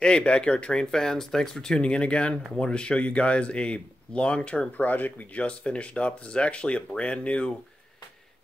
Hey, Backyard Train fans, thanks for tuning in again. I wanted to show you guys a long term project we just finished up. This is actually a brand new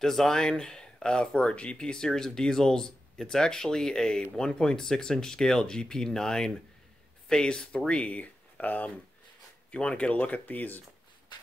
design uh, for our GP series of diesels. It's actually a 1.6 inch scale GP9 Phase 3. Um, if you want to get a look at these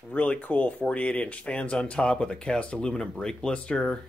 really cool 48 inch fans on top with a cast aluminum brake blister,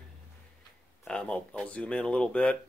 um, I'll, I'll zoom in a little bit.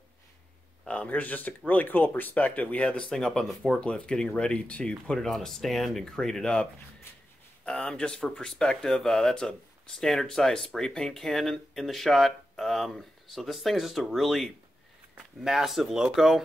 Um, here's just a really cool perspective. We had this thing up on the forklift getting ready to put it on a stand and crate it up. Um, just for perspective, uh, that's a standard size spray paint can in, in the shot. Um, so this thing is just a really massive loco.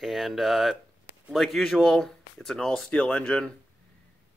And uh, like usual, it's an all steel engine.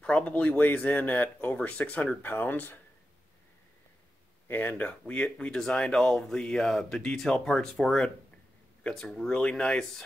Probably weighs in at over 600 pounds. And we, we designed all the, uh, the detail parts for it Got some really nice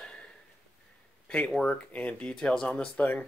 paintwork and details on this thing.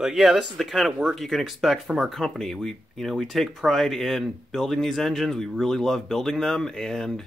But yeah, this is the kind of work you can expect from our company. We, you know, we take pride in building these engines. We really love building them, and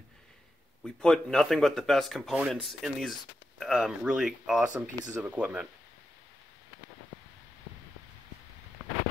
we put nothing but the best components in these um, really awesome pieces of equipment.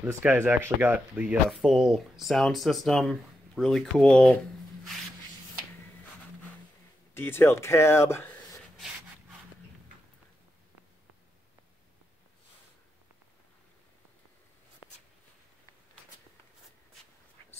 This guy's actually got the uh, full sound system, really cool, detailed cab.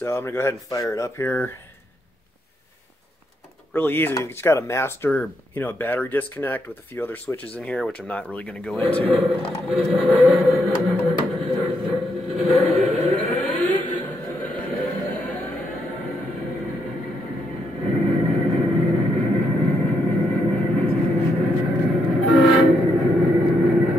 So I'm going to go ahead and fire it up here. Really easy. You've just got a master, you know, battery disconnect with a few other switches in here, which I'm not really going to go into.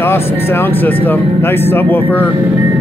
Awesome sound system, nice subwoofer.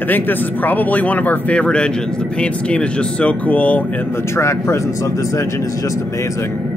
I think this is probably one of our favorite engines. The paint scheme is just so cool and the track presence of this engine is just amazing.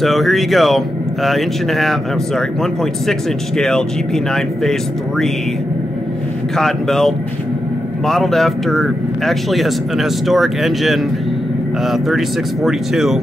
So here you go, uh, inch and a half, I'm sorry, 1.6 inch scale, GP9 Phase 3 cotton belt, modeled after actually an historic engine, uh, 3642,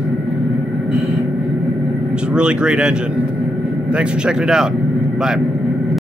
which is a really great engine. Thanks for checking it out. Bye.